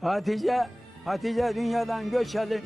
Hatice, Hatice dünyadan göçeli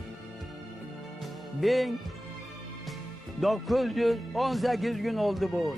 1918 gün oldu bu.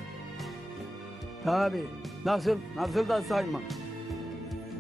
Tabi. Nasıl, nasıl da saymam.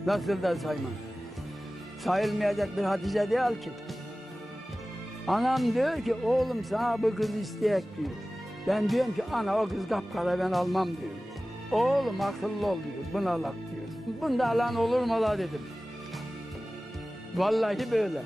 Nasıl da saymam. Sayılmayacak bir Hatice değil ki. Anam diyor ki oğlum sana bu kız isteyek diyor. Ben diyorum ki ana o kız kapkara ben almam diyor. Oğlum akıllı ol diyor. Buna alak diyor. Bunda alan olur mu la dedim. Vallahi böyle.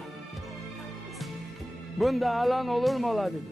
Bunda alan olur mu la dedim.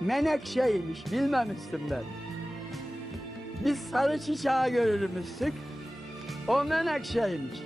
Menekşeymiş bilmemiştim ben. Biz sarı çiçeği görürmüştük. O menekşeymiş.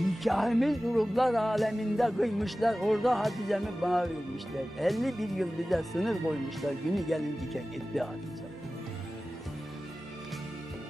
Nikahımız ruhlar aleminde kıymışlar. Orada Hatice'mi bana vermişler. 51 yıl bize sınır koymuşlar. Günü gelince gitti Hatice.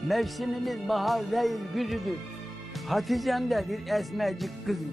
Mevsimimiz bahar değil güzüdür. Hatice'm de bir esmercik kız idi.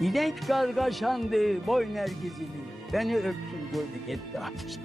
İnek kargaşandı, boy nergizidi. Beni öpsün gördü gitti Hatice.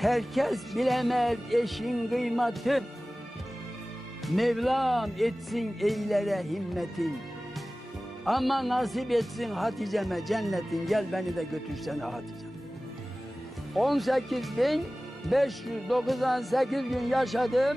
Herkes bilemez eşin kıymatı. Mevlam etsin eylere himmetin. Ama nasip etsin Hatice'me cennetin. Gel beni de götürsene Hatice'm. 18.598 gün yaşadım.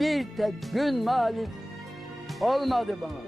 Bir tek gün mağlup olmadı bana.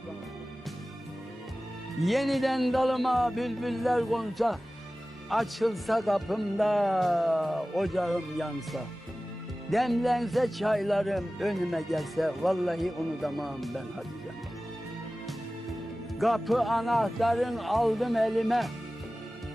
Yeniden dalıma bülbüller konsa, açılsa kapımda ocağım yansa. Demlense çaylarım önüme gelse vallahi unutamam ben Hatice. Kapı anahtarın aldım elime.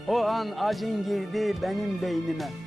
O an acın girdi benim beynime.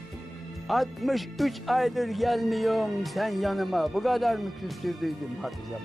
63 aydır gelmiyorsun sen yanıma. Bu kadar mı küstürdüydüm Hatice'm?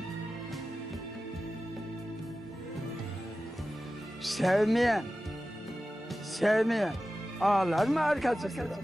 Sevmeyen, sevmeyen ağlar mı arkası sıra?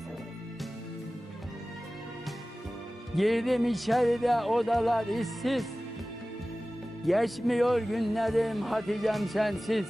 Girdim içeride odalar işsiz. Geçmiyor günlerim Hatice'm sensiz.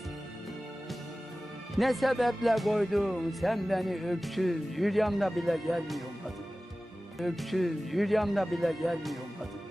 Ne sebeple koydun sen beni öksüz, yüryamda bile gelmiyorum Hatice. Öksüz, yüryamda bile gelmiyorum Hatice.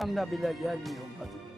Yüryamda bile gelmiyorum Hatice.